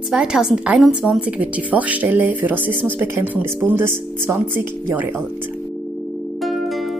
2021 wird die Fachstelle für Rassismusbekämpfung des Bundes 20 Jahre alt.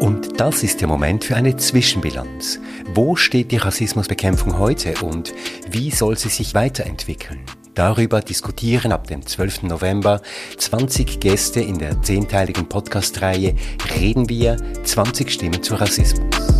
Und das ist der Moment für eine Zwischenbilanz. Wo steht die Rassismusbekämpfung heute und wie soll sie sich weiterentwickeln? Darüber diskutieren ab dem 12. November 20 Gäste in der zehnteiligen Podcast-Reihe Reden wir 20 Stimmen zu Rassismus.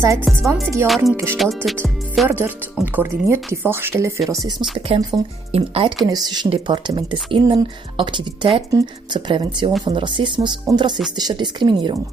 Seit 20 Jahren gestaltet, fördert und koordiniert die Fachstelle für Rassismusbekämpfung im Eidgenössischen Departement des Innern Aktivitäten zur Prävention von Rassismus und rassistischer Diskriminierung.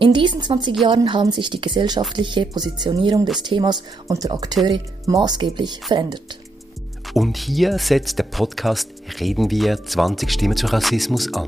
In diesen 20 Jahren haben sich die gesellschaftliche Positionierung des Themas und der Akteure maßgeblich verändert. Und hier setzt der Podcast Reden wir 20 Stimmen zu Rassismus an.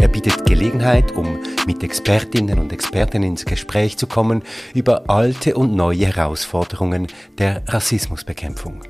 Er bietet Gelegenheit, um mit Expertinnen und Experten ins Gespräch zu kommen über alte und neue Herausforderungen der Rassismusbekämpfung.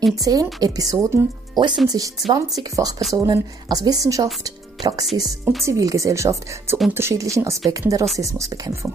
In zehn Episoden äußern sich 20 Fachpersonen aus Wissenschaft, Praxis und Zivilgesellschaft zu unterschiedlichen Aspekten der Rassismusbekämpfung.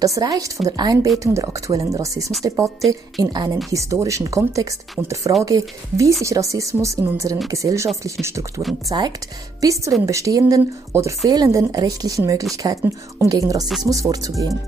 Das reicht von der Einbettung der aktuellen Rassismusdebatte in einen historischen Kontext und der Frage, wie sich Rassismus in unseren gesellschaftlichen Strukturen zeigt, bis zu den bestehenden oder fehlenden rechtlichen Möglichkeiten, um gegen Rassismus vorzugehen.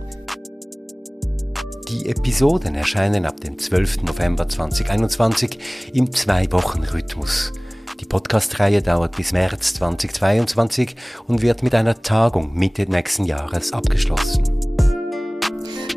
Die Episoden erscheinen ab dem 12. November 2021 im Zwei-Wochen-Rhythmus. Die Podcast-Reihe dauert bis März 2022 und wird mit einer Tagung Mitte nächsten Jahres abgeschlossen.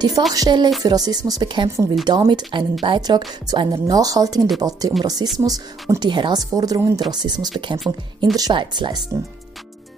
Die Fachstelle für Rassismusbekämpfung will damit einen Beitrag zu einer nachhaltigen Debatte um Rassismus und die Herausforderungen der Rassismusbekämpfung in der Schweiz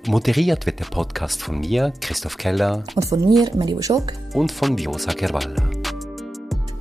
Moderiert wird der Podcast von mir, Christoph Keller. Und von mir, Mario Schock. Und von Viosa Kervalla.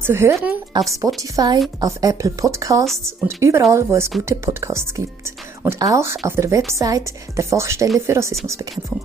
Zu hören auf Spotify, auf Apple Podcasts und überall, wo es gute Podcasts gibt. Und auch auf der Website der Fachstelle für Rassismusbekämpfung.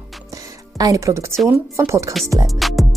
Eine Produktion von Podcast Lab.